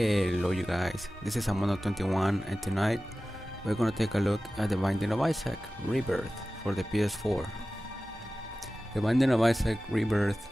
Eh, Hello you guys, this is Sammondo21 and tonight we're gonna take a look at The Binding of Isaac Rebirth for the PS4. The Binding of Isaac Rebirth,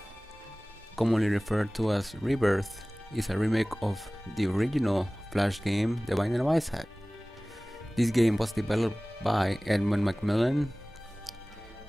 commonly referred to as Rebirth, is a remake of the original Flash game The Binding of Isaac. This game was developed by Edmund McMillen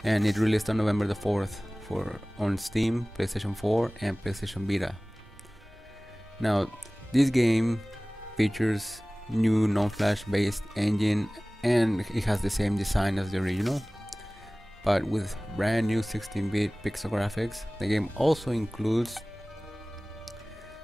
and it released on November the 4th for on Steam, PlayStation 4 and PlayStation Vita. Now, this game features new non-flash based engine and it has the same design as the original but with brand new 16-bit pixel graphics. The game also includes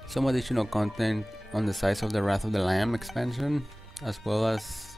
some additional content on the size of the Wrath of the Lamb expansion as well as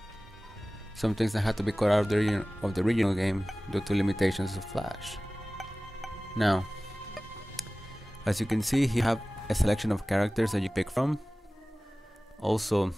some things that had to be cut out of the, of the original game due to limitations of Flash. Now, as you can see, you have a selection of characters that you pick from. Also,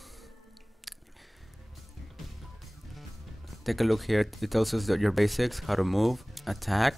take a look here. It tells us that your basics, how to move, attack,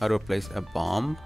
how to place a bomb,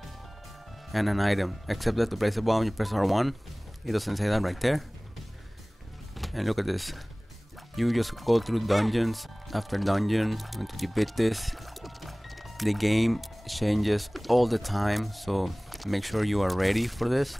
and an item. Except that to place a bomb, you press R1. It doesn't say that right there. And look at this. You just go through dungeons after dungeon until you beat this. The game changes all the time, so make sure you are ready for this.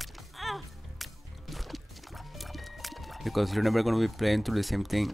Because you're never going to be playing through the same thing.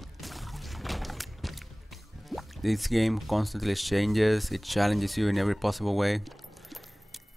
This game constantly changes it challenges you in every possible way.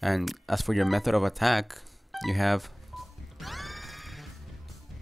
And as for your method of attack you have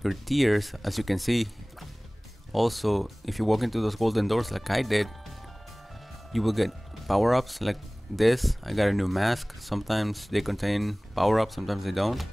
your tears as you can see. Also if you walk into those golden doors like I did you will get power-ups like this I got a new mask. Sometimes they contain power-ups sometimes they don't.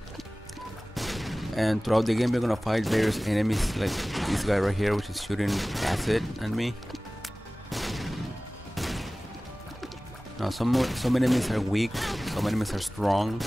And throughout the game you're gonna fight various enemies like this guy right here which is shooting acid at me. Now some some enemies are weak some enemies are strong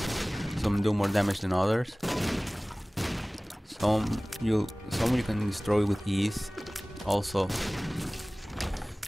some do more damage than others. Some you some you can destroy with ease. Also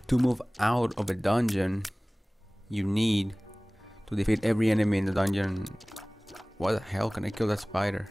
to move out of a dungeon you need to defeat every enemy in the dungeon. What the hell can I kill that spider?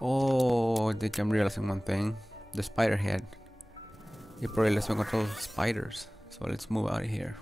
Oh, I think I'm realizing one thing. The spider head. It probably lets me control spiders. So let's move out of here.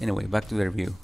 Anyway, back to the review.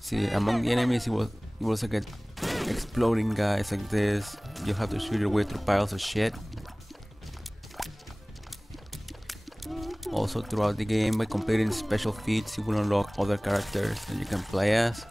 See, among the enemies, you will, you will also get exploding guys like this. You have to shoot your way through piles of shit. Also throughout the game by completing special feats you will unlock other characters that you can play as.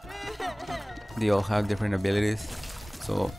They all have different abilities so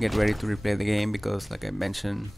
get ready to replay the game because like I mentioned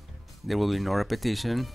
there will be no repetition.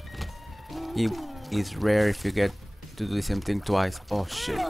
It is rare if you get to do the same thing twice. Oh shit.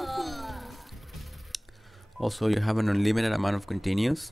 Also you have an unlimited amount of continues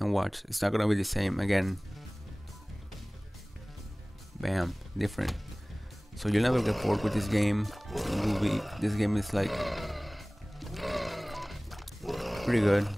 and watch it's not gonna be the same again. Bam, different. So you'll never get bored with this game. This game is like pretty good.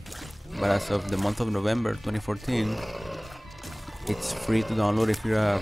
But as of the month of November 2014, it's free to download if you're a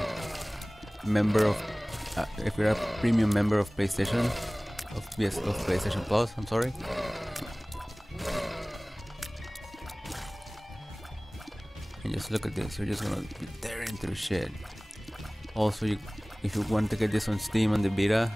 member of, uh, if you're a premium member of PlayStation, of PS of PlayStation Plus. I'm sorry. And just look at this. You're just gonna be tearing through shit. Also, you if you want to get this on Steam on the beta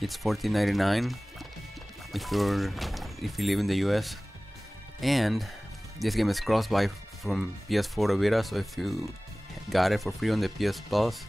it's $14.99 if you're if you live in the US and this game is cross-buy from PS4 to Vita so if you got it for free on the PS Plus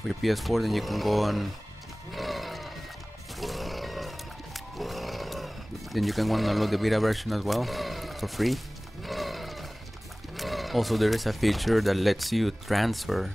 for your PS4 then you can go on then you can go and download the Vita version as well for free also there is a feature that lets you transfer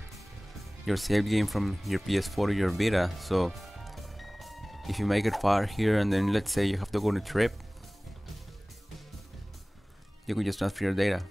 your save game from your PS4 to your Vita. So if you make it far here and then let's say you have to go on a trip you can just transfer your data.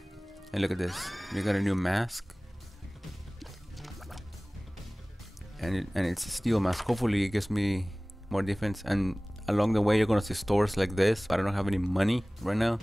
And look at this. You got a new mask. And it, and it's a steel mask. Hopefully it gives me more defense. And along the way you're gonna see stores like this. I don't have any money right now.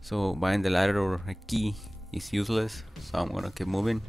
So buying the ladder or a key is useless so I'm gonna keep moving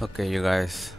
okay you guys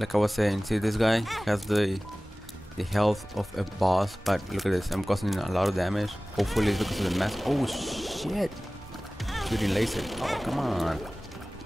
like I was saying, see this guy has the the health of a boss, but look at this, I'm causing a lot of damage. Hopefully it's because of the mask. Oh shit! Shooting laser. Oh come on!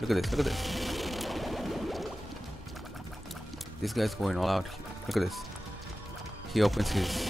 Look at this, look at this. This guy's going all out. Look at this. He opens his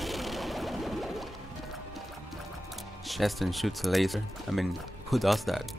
chest and shoots a laser. I mean, who does that?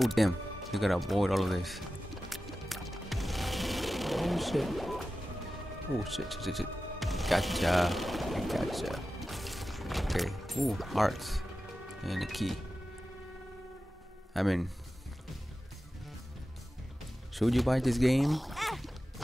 Oh damn, you gotta avoid all of this. Oh shit. Oh shit, shit, shit, shit. Gotcha. Gotcha. Okay. Ooh, hearts. And a key. I mean, should you buy this game?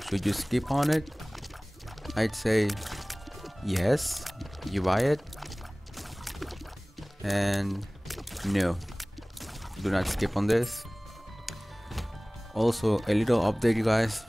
Should you skip on it? I'd say yes, you buy it. And no, do not skip on this. Also, a little update, you guys.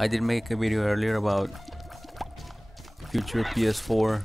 I did make a video earlier about future PS4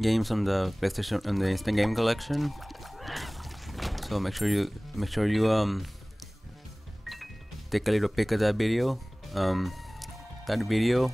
games on the PlayStation on the Instant Game Collection. So make sure you make sure you um take a little peek at that video. Um, that video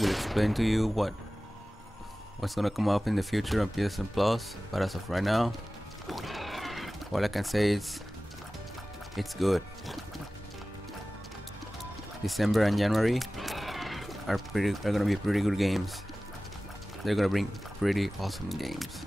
will explain to you what what's gonna come up in the future on PSN Plus. But as of right now, all I can say is it's good. December and January are pretty are gonna be pretty good games. They're gonna bring pretty awesome games.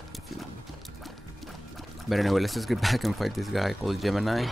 But anyway, let's just get back and fight this guy called Gemini.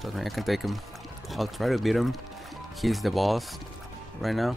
Trust me, I can take him. I'll try to beat him. He's the boss right now.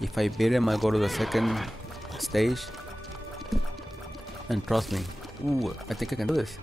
If I beat him, I'll go to the second stage. And trust me, ooh, I think I can do this.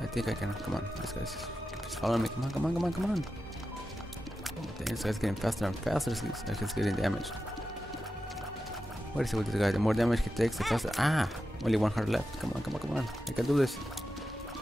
I think I can. Come on, this guy's just following me. Come on, come on, come on, come on. Dang, this guy's getting faster and faster. This guy's getting damaged. What is it with this guy? The more damage he takes, the faster. Ah, only one heart left. Come on, come on, come on. I can do this.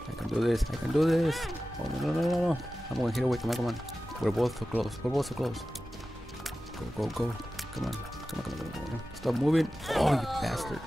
I can do this. I can do this. Oh no no no no no! I'm going here away. Come on, come on. We're both so close. We're both so close. Go go go! Come on, come on, come on, come on! Come on. Stop moving! Oh, you bastard!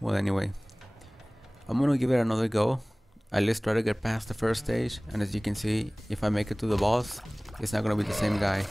Well, anyway, I'm gonna give it another go. At least try to get past the first stage, and as you can see, if I make it to the boss, it's not gonna be the same guy.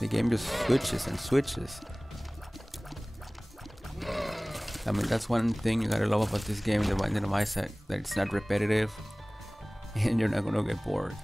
The game just switches and switches. I mean, that's one thing you gotta love about this game, the Isaac, that it's not repetitive, and you're not gonna get bored.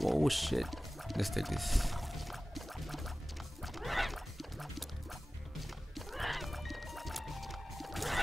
And oh shit, let's take this.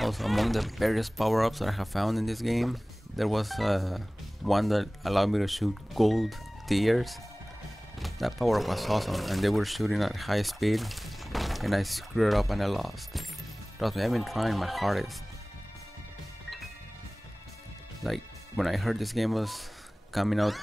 Also, among the various power-ups that I have found in this game, there was uh, one that allowed me to shoot gold tears. That power-up was awesome, and they were shooting at high speed, and I screwed up and I lost. Trust me, I've been trying my hardest. Like when I heard this game was coming out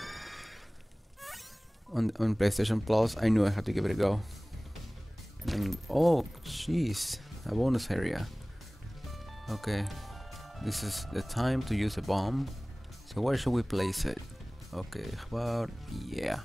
on on PlayStation Plus, I knew I had to give it a go. And oh, jeez, a bonus area. Okay, this is the time to use a bomb. So where should we place it? Okay, how about yeah.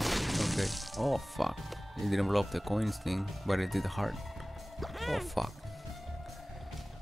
Okay. Oh fuck. It didn't blow up the coins thing, but it did heart. Oh fuck.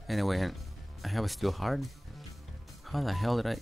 Anyway, I have a steel heart. How the hell did I?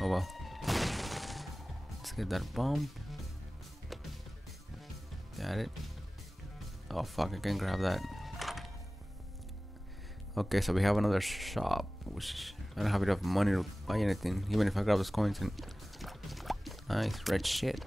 Oh well. Get that bomb. Got it. Oh fuck! I can grab that. Okay, so we have another shop, which I don't have enough money to buy anything, even if I grab those coins and nice red shit.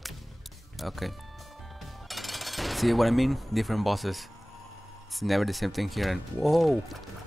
Okay. See what I mean? Different bosses. It's never the same thing here. And whoa,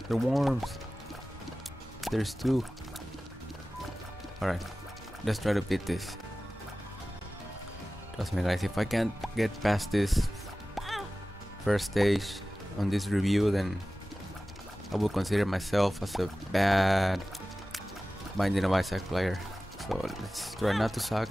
the worms. There's two. All right, let's try to beat this. Trust me, guys. If I can't get past this first stage on this review, then I will consider myself as a bad Binding of Isaac player. So let's try not to suck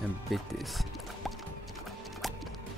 and beat this.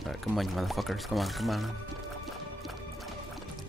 Alright, come on, you motherfuckers. Come on, come on.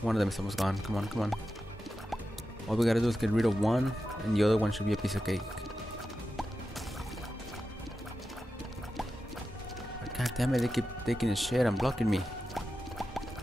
One of them is almost gone. Come on, come on. All we gotta do is get rid of one, and the other one should be a piece of cake. Damn it, they keep taking a shit and blocking me.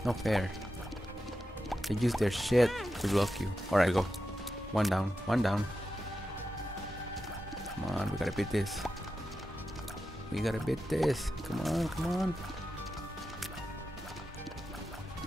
Not fair. They use their shit to block you. Alright, go. One down. One down. Come on, we gotta beat this. We gotta beat this. Come on, come on.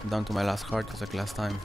I'm down to my last heart just like last time.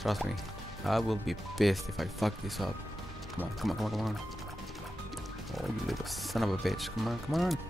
Trust me. I will be pissed if I fuck this up. Come on, come on, come on, come on. Oh, you little son of a bitch. Come on, come on.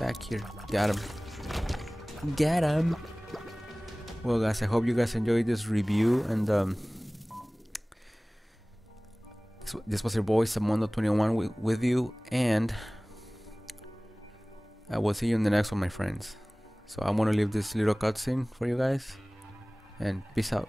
Back here. Got him. Get him. Well, guys, I hope you guys enjoyed this review and um, this, was your boy Sammondo21 with, with you, and I will see you in the next one, my friends. So I'm gonna leave this little cutscene for you guys, and peace out.